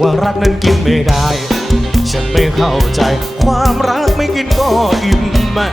ว่ารักนั้นกินไม่ได้ ฉันไม่เข้าใจ ความรักไม่กินก็อิ่มอะ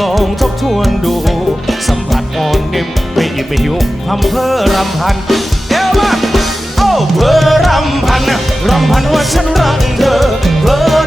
ลองทบทวนดู สัมผัสอ่อนนิ่มไม่อิ่มไม่หิวทำเพอรำพัน เอวมาโอ้เพอรำพันรำพันว่าฉันรักเธอเพอ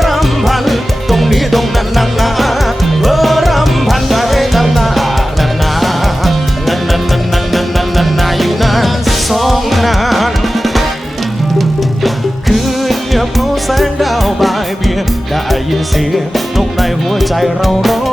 ยินเสียงนกในหัวใจเราร้อ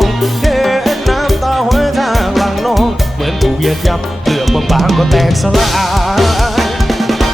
งเห็นน้ำตาหัวทางหลังน้องเหมือนถูกเหยียดยับเปลือกบางๆก็แตกสลาย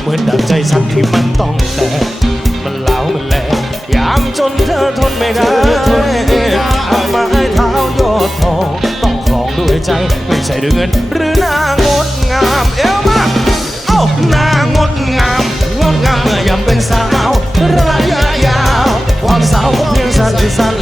เหมือนดังใจฉันที่มันต้องแตกมันเล้ามันแหลกยามจนเธอทนไม่ได้เอาไม้เท้ายอดทองต้องครองด้วยใจไม่ใช่ด้วยเงิน หรือหน้างดงามเอวมากเอ้านางงดงาม เมื่อยามเป็นสาวระยะยาว ความสาวก็เพียงสั้นสั้น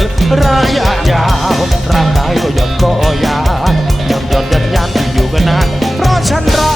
ระยะยาวร่างกายก็ย่อนก็ยานย่อนหย่อนยันยันอยู่กันนานเพราะฉันรอ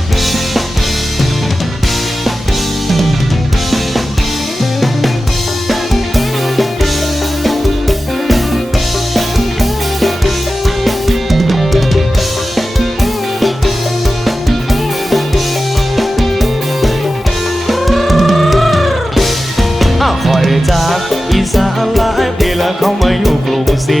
ลายปีแล้วเขามาอยู่กรุงศรี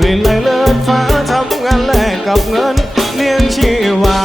วินเลยเลิศฟ้าทำงานแลกกับเงินเลี้ยงชีวา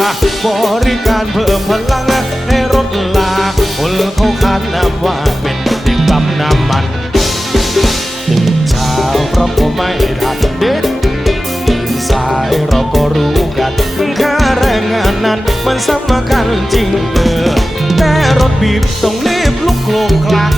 บริการเพิ่มพลังให้รถลา คนเขาขานนามว่าเป็นเด็กปั๊มน้ำมันเช้าเพราะผมไม่ทันเด็ดตื่นสายเราก็รู้กันค่าแรงงานนั้นมันสำคัญจริงเออแต่รถบีบต้องรีบลุกโคลงคลาน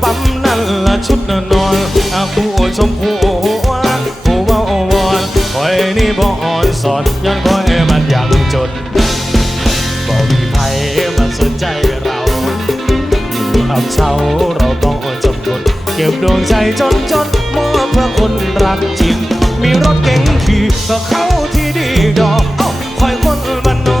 ก็เข้าที่ดีดอกเอ้าคอยคนมันนอ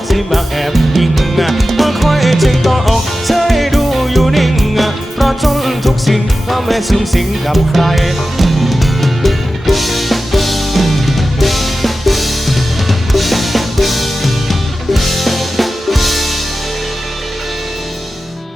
กสิมาแอบยิงอะมาคอยเชิงต่อออกเชยดูอยู่นิ่งอะเพราะจนทุกสิ่งก็ไม่สูงสิงกับใคร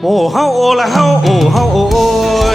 โอ้เฮาโอละเฮาโอ้เฮาโอ้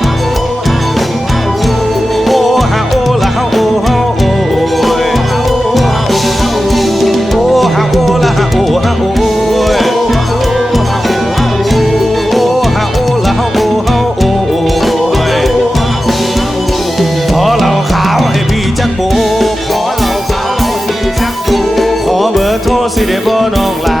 สิเดบ่น้องลา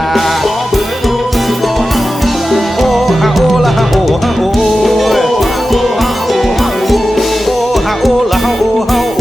โอ้ฮาโอละฮาโอฮาโอโอ้ฮาโอละฮาโอฮาโอ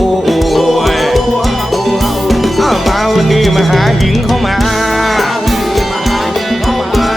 อ้าวมาวันนี้มาหาหญิงเข้ามา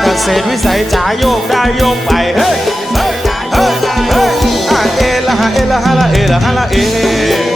เกษตรวิสัยจ๋าโยกได้โยกไปเฮ้ยเฮ้ยเฮ้ยเฮ้ยเอละฮะเอละฮะละเอละฮะละเอเอฮะเอละฮะฮะเอ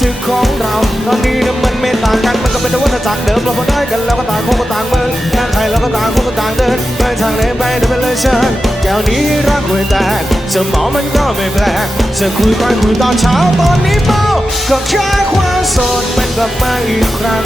สึกของเราตอนนี้นมันไม่ต่างกันมันก็เป็นวัฏจักรเดิมเราพอได้กันแล้วก็ต่างคนก็ต่างเมืองงานใครเราก็ต่างคนก็ต่างเดินไปทางไหนไปเดินไปเลยเชิญแก้วนี้รักหวยแตกสมองมันก็ไม่แปลกจะคุยก่อนคุยตอนเช้าตอนนี้เมาก็แค่ความโสดเป็นกลับมาอีกครั้ง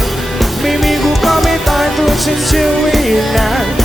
ไม่มีกูก็ไม่ตายตัวฉันเชื่อว่าอีกนาน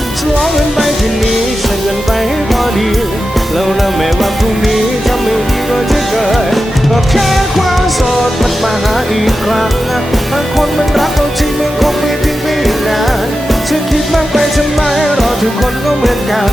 อีกครั้งนะถ้าคนมันรักเราจริงมันคงไม่ทิ้งไปนานฉันคิดมากไปทำไมรอทุกคนก็เหมือนกัน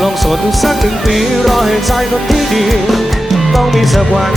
ลองโสดดูสักหนึ่งปี รอให้ใจคนที่ดี ต้องมีสักวัน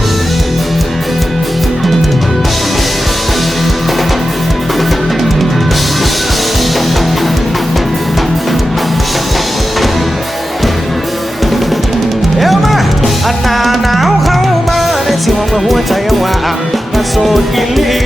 เอวมาอนาหนาวเข้ามาในสิห้องกับหัวใจว่างมา โสดอีหลี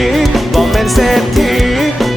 บอกเป็นเศรษฐี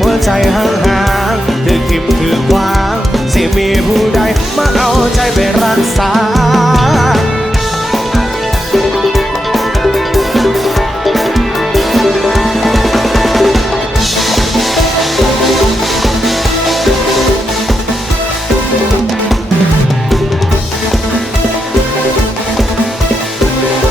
หัวใจห่างห่างถือกิมถือควางสิมีผู้ใดมาเอาใจไปรักษา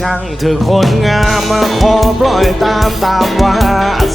ช่างเธอคนงามมาขอปล่อยตามตามวา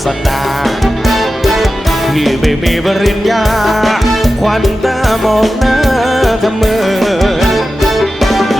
สนาพี่ไม่มีปริญญา ควันตามองหน้าทำเมอ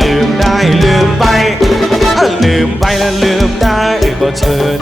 ลืมได้ลืมไป ลืมไปแล้วลืมได้ก็เชิญ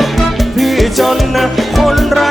พี่จนนะคนรัก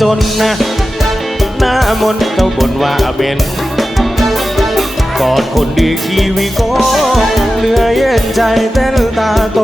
จนนะหน้ามนต์เจ้าบนว่าเป็นกอดคนดีคีวีโกเหลือเย็นใจเต้นตาโต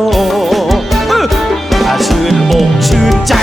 อาชื่นอกชื่นใจ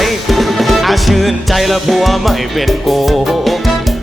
อาชื่นใจละผัวไม่เป็นโก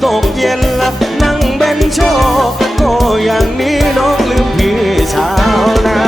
ตกเย็นละนั่งเบนโชว์ก็อย่างนี้น้องลืมพี่ชาวนา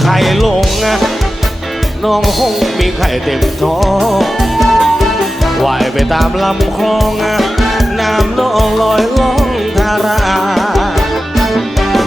ไข่ลงอะน้องคงมีไข่เต็มท้องว่ายไปตามลำคลองอะน้ำน้องลอยล่องทารา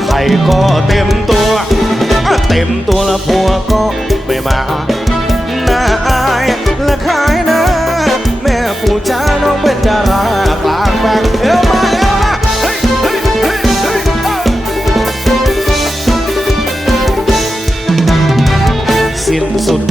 ไข่ก็เต็มตัวอะเต็มตัวละผัวก็ไม่มาน่าอายและขายนะ แม่ปู่จ้าน้องเป็นดารากลางแบงเอ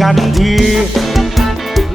กันที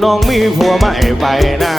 น้องมีผัวไม่ไปนะ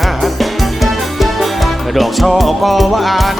ดอกช่อก็หวาน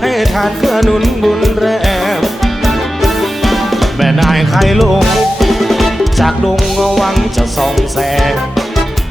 ให้ทานเพื่อหนุนบุญแรมแม่นายใครลง จากดงหวังจะส่องแสง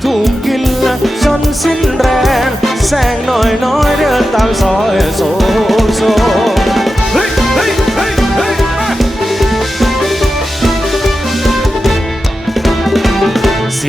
ถูกกินละจนสิ้นแรง แสงน้อยน้อยเดินตามซอยโซโซเฮ้ยเฮ้ยเฮ้ย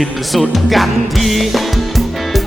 สิ้นสุดกันที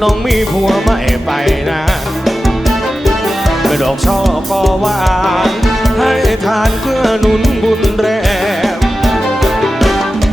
น้องมีผัวไม่ไปนะไม่ดอกชอบก็ว่าให้ทานเพื่อหนุนบุญแรง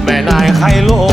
แม่นายใครลง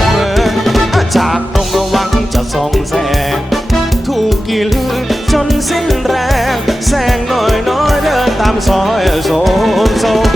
จากตรงระวังจะส่องแสง ถูกกี่ลูนจนสิ้นแรง แสงน้อยน้อยเดินตามซอยโซมโซม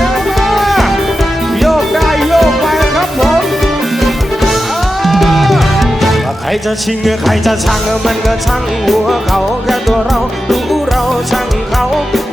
เจะชิงใครจะชังมันก็ช่างหัวเขาแค่ตัวเรารู้เราช่างเขา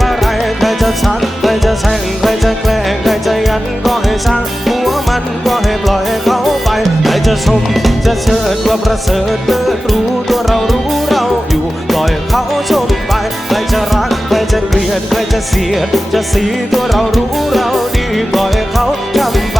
อะไรใครจะชังใครจะแช่งใครจะแกล้งใครจะยันก็ให้ช่างหัวมันก็ให้ปล่อยเขาไปใครจะชมจะเชิดว่าประเสริฐเลิศรู้ตัวเรารู้เราอยู่ปล่อยเขาชมไปใครจะรักใครจะเกลียดใครจะเสียดจะสีตัวเรารู้เราดีปล่อยเขาทำไป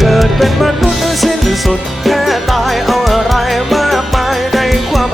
เกิดเป็นมนุษย์สิ้นสุดแค่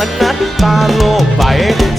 มอนัตตาโลกไป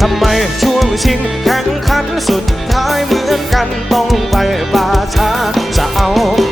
ทำไมช่วงชิงแข่งขันสุดท้ายเหมือนกันต้องไปป่าช้า จะเอา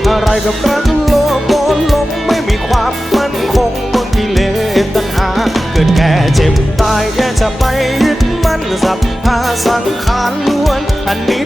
อะไรกับรักโลกโกนลมไม่มีความมั่นคงบนกิเลสตัณหา เกิดแก่เจ็บตายแค่จะไปยึดมั่นสับพาสังขารล้วนอันนิ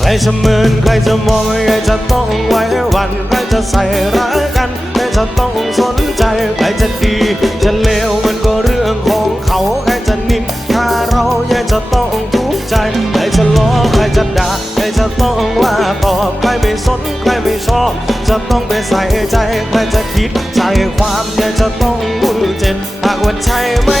จะเมินใครจะมองใครจะต้องไว้วันใครจะใส่ร้ายกันใครจะต้องสนใจใครจะดีจะเลวมันก็เรื่องของเขาใครจะนินถ้าเราอยากจะต้องทุกข์ใจใครจะล้อใครจะด่าใครจะต้องว่าตอบใครไม่สนใครไม่ชอบ จะต้องไปใส่ใจใครจะคิดใจความอยากจะต้องมุ่นเจ็ดหากวันใช่ไม่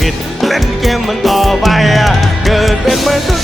ผิด เล่นเกมมันต่อไปอะเกิดเป็นมนุษย์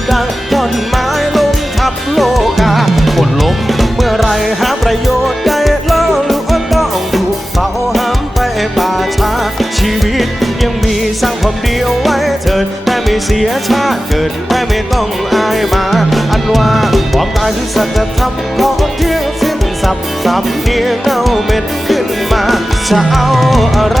ประโยชน์ได้ล้วหรือว่าต้องถูกเผาห้ามไปป่าช้า ชีวิตยังมีสร้างความเดียวไว้เถิดแต่ไม่เสียชาติเกิดแต่ไม่ต้องอายมา อันว่าความตายคือสัจธรรมของเที่ยงสิ้นสับสับเนียงเอาเม็ดขึ้นมา จะเอาอะไร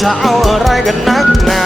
จะเอาอะไรกันนักหนา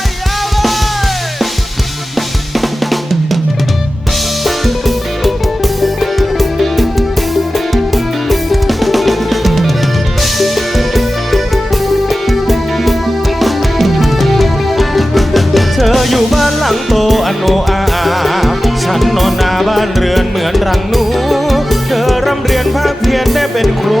เป็นครู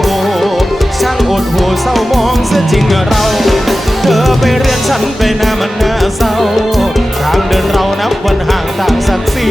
ช่างอดหูเศร้ามองเสียจริงเรา เธอไปเรียนฉันไปหน้ามันน่าเศร้า ทางเดินเรานับวันห่างต่างศักดิ์ศรี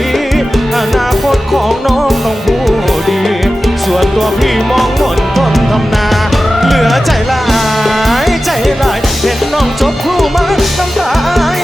อนาคตของน้องต้องผู้ดี ส่วนตัวพี่มองหม่นต้นทำนา เหลือใจลายใจลาย เห็นน้องจบครูมาน้ำตา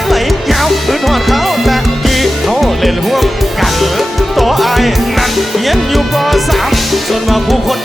ไหลยาวพื้นหอดเขาแต่กี้เขาเล่นห่วงกันตัวไอ้ายนั่นเรียนอยู่ปสามส่วนมาผู้คน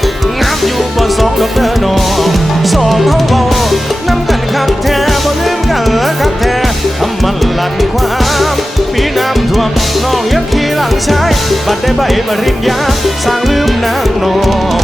งามอยู่ปสองดอกเตอร์นองสองเขาเบาน้ำกันคักแท้บ่ลืมกันคักแท้ทำมันลั่นความปีน้ำท่วมน้องยังขี่หลังชายบัดได้ใบปริญญาสร้างลืมนางนอง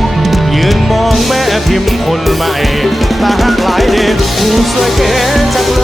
ยืนมองแม่พิมพ์คนใหม่ตาหักหลายเด่นผู้สวยเก๋จังเล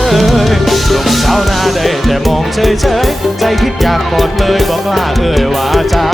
ยหนุ่มสาหน้าได้แต่มองเฉยเฉยๆ ใจคิดอยากกอดเลยบอกกล้าเอ่ยว่าจา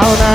าวนา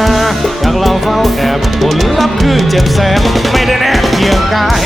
อย่างเราเฝ้าแอบผลลัพธ์คือเจ็บแสบไม่ได้แนบเคียงกาย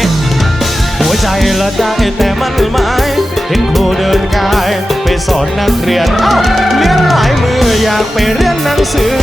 หัวใจละได้แต่มันหมายเห็นครูเดินกาย ไปสอนนักเรียนเอ้าเรียนหลายมืออยากไปเรียนหนังสือ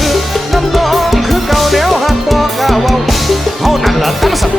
น้ำนองคือเก่าแนวหักบอกกาเว่าเฮานั่นละตั้งสัก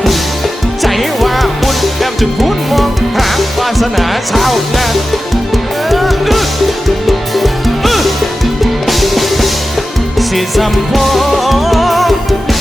ใจว่าบุญแก้มจนพุ่นมองหาวาสนาชาวนา สิสัมพอ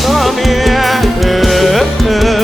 ก็เมียเออเออ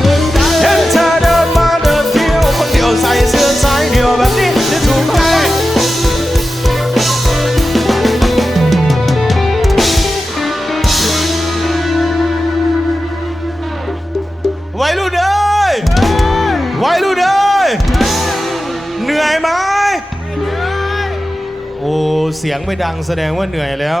แสดงว่าเหนื่อยแล้ว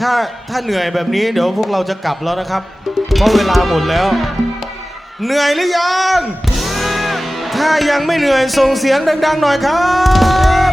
ถ้าถ้าเหนื่อยแบบนี้เดี๋ยวพวกเราจะกลับแล้วนะครับ เพราะเวลาหมดแล้ว เหนื่อยหรือยัง ถ้ายังไม่เหนื่อยส่งเสียงดัง ๆ หน่อยครับ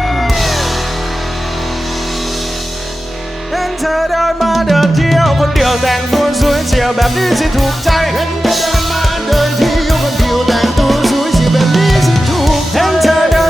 เห็นเธอเดินมาเดินเที่ยวคนเดียวแต่งตัวสวยเฉียวแบบนี้สิถูกใจเห็นเธอเดินมาเดินเที่ยวคนเดียวแต่งตัวสวยสิแบบนี้สิถูกใจเห็นเธอเดิน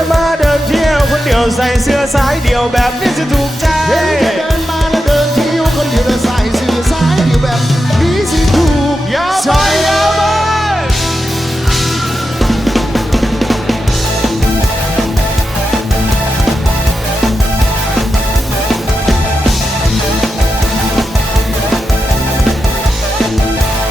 วคนเดียวใส่เสื้อสายเดี่ยวแบบนี้จะถูกใจ เห็นเธอเดินมาแล้วเดินเที่ยวคนเดียวแล้วใส่เสื้อสายเดียวแบบนี้สิถูกยาวใจไปยาวไป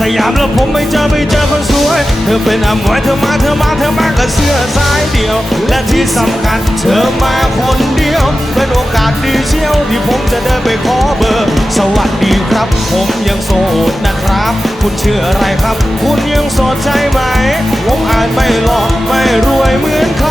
สยามแล้วผมไม่เจอไม่เจอคนสวย เธอเป็นอมวยเธอมาเธอมาเธอมากับเสื้อสายเดียว และที่สำคัญเธอมาคนเดียว เป็นโอกาสดีเชี่ยวที่ผมจะเดินไปขอเบอร์ สวัสดีครับ ผมยังโสดนะครับ คุณชื่ออะไรครับ คุณยังโสดใช่ไหมผมอาจไม่หล่อไม่รวยเหมือนใคร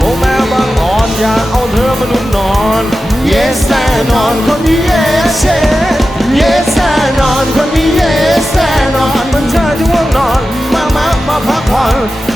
โอ้แม่บางอ่อนอย่าเอาเธอมานุ่นนอน yes แน่นอนคนนี้ yes yes yes แน่นอนคนนี้ yes แน่นอนมันเธอที่ว่างนอน มามามาพักผ่อน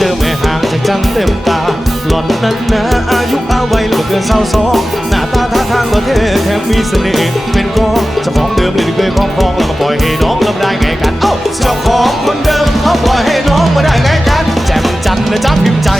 เจอแม่หางจากจังเต็มตา หล่อนนั้นนะอายุอาวัยเหลือเกินเศร้าสองหน้าตาท่าทางก็เท่แถมมีเสน่ห์เป็นกองเจ้าของเดิมเลยเคยครอบครองแล้วก็ปล่อยให้น้องแล้วมาได้ไงกันเอ้าเจ้าของคนเดิมเขาปล่อยให้น้องมาได้ไงกันแจ่มจันทร์นะจ้าพิมพ์ใจ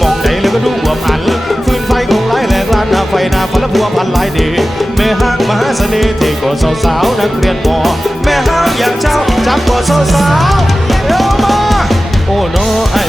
มองไหนเลยก็ดูหัวพันฟืนไฟคงไล่แหลกลานหน้าไฟหน้าฟันละพัวพันหลายเดแม่ห้างมหาเสน่ห์เท่กว่าสาวๆนักเรียนมอแม่ห้างอย่างเจ้าจับกอดสาวสาวๆ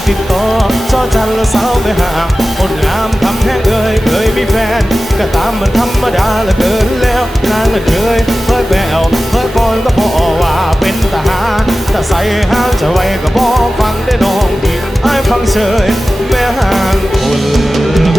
ติดต่อจอจันละสาวไม่ห่างคนงามคำแพงเอ่ยเคยมีแฟนก็ตามมันธรรมดาละเกินแล้วนางก็เคยเคยแปวเคยปอนก็พอว่าเป็นทหารแต่ใส่ห้างจะไว้ก็บอกฟังได้น้องดีไอ้ฟังเฉยแม่ห่างคน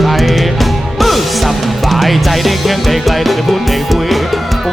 ไทยสบายใจได้เคียงได้ไกลได้พูดได้คุย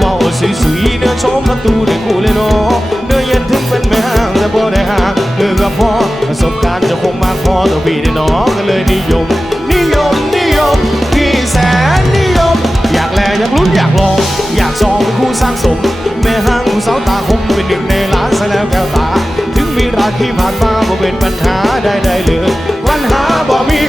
ว่าโอ้สวยเนื้อชมประตูได้กูเลยเนาะเนื้อเย็นถึงเป็นแม่ห่างแต่บ่ได้ห่างเนื้อกับพ่อประสบการณ์จะคงมากพอต่อพี่ได้น้องก็เลยนิยม นิยมนิยมพี่แสนนิยม อยากแลอยากลุ้นอยากลอง อยากจองเป็นคู่สร้างสม แม่ห้างสาวตาคมเป็นหนึ่งในล้านซะแล้วแก้วตา ถึงมีราที่ผ่านมาบ่เป็นปัญหาใดๆเลยปัญหาบ่มี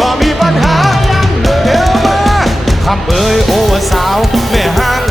บ่มีปัญหายังเลยเดี๋ยวมาคำเอ่ยโอวสาวแม่ห้าง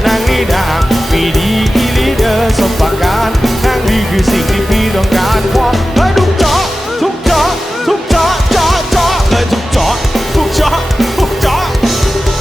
นางนี่ดามีดีอีลีเดอร์สมประการนางนี่คือสิ่งที่พี่ต้องการพอเฮ้ยทุกจาะทุกจาะทุกจาะจาะจาะเฮ้ยทุกจาะทุกจาะทุกจาะ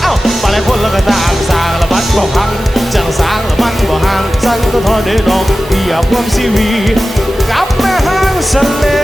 เอ้ามาหลายคนแล้วก็ตามสร้างละมันก็พังจังสร้างละมันก็ห่างสั่งก็ทอดเดนองพี่อยาความซีวีกับแม่ห้างเสล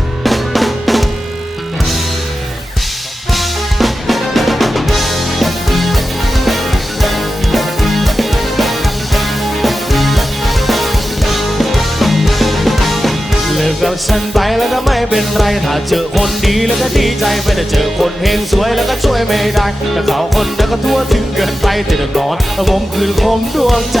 เจอคนดีแล้วก็ดีใจไปแต่เจอคนเฮงสวยแล้วก็ช่วยไม่ได้แต่เขาคนแล้วก็ทั่วถึงเกินไปแต่เดือดร้อนผมคือคมดวงใจ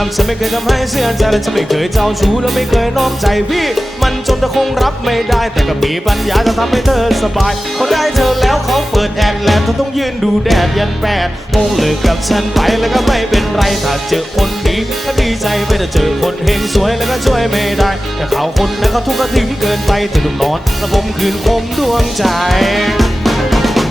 ะอยู่กับฉันไม่เคยทำให้เสียใจและฉันไม่เคยเจ้าชู้และไม่เคยนอกใจพี่ มันจนเธอคงรับไม่ได้ แต่ก็มีปัญญาจะทำให้เธอสบายเขาได้เธอแล้วเขาเปิดแอดแล้วเธอต้องยืนดูแดดยันแปดโมงเลิกกับฉันไปแล้วก็ไม่เป็นไรถ้าเจอคนดีก็ดีใจไปแต่เจอคนเฮงสวยแล้วก็ช่วยไม่ได้ แต่เขาคนนั้นเขาทุกข์ก็ถึงเกินไปถึงนอนและผมคืนคมดวงใจ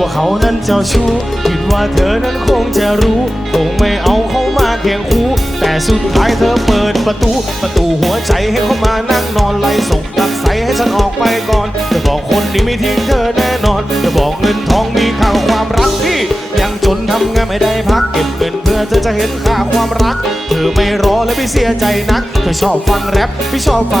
ว่าเขานั้นเจ้าชู้คิดว่าเธอนั้นคงจะรู้คงไม่เอาเขามาเคียงคู่ แต่สุดท้ายเธอเปิดประตู ประตูหัวใจให้เขามานั่งนอนไล่ส่งตักใสให้ฉันออกไปก่อนจะบอกคนนี้ไม่ทิ้งเธอแน่นอนจะบอกเงินทองมีค่าความรักที่ ยังจนทำงานไม่ได้พักเก็บเงินเพื่อเธอจะเห็นค่าความรัก เธอไม่รอและไม่เสียใจนักเธอชอบฟังแรปพี่ชอบฟั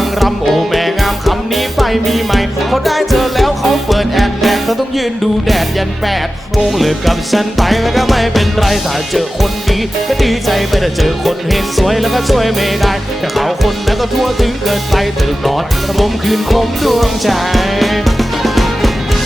งรำโอ้แม่งามคำนี้ไปมีไหม่เขาได้เธอแล้วเขาเปิดแอด เธอต้องยืนดูแดดยันแปดโมงเลิกกับฉันไปแล้วก็ไม่เป็นไรถ้าเจอคนดีก็ดีใจไปแต่เจอคนเฮงสวยแล้วก็ช่วยไม่ได้ แต่เขาคนนั้นก็ทั่วถึงเกินไปตื่นนอนแต่ผมคืนคมดวงใจ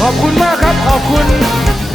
ขอบคุณมากครับขอบคุณ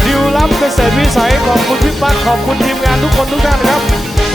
ดิวลับเกษตรวิสัยขอบคุณพี่ปักขอบคุณทีมงานทุกคนทุกท่านครับ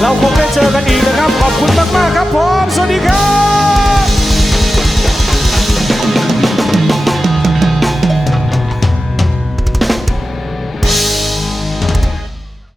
เราคงได้เจอกันอีกนะครับ ขอบคุณมากๆครับผมสวัสดีครับ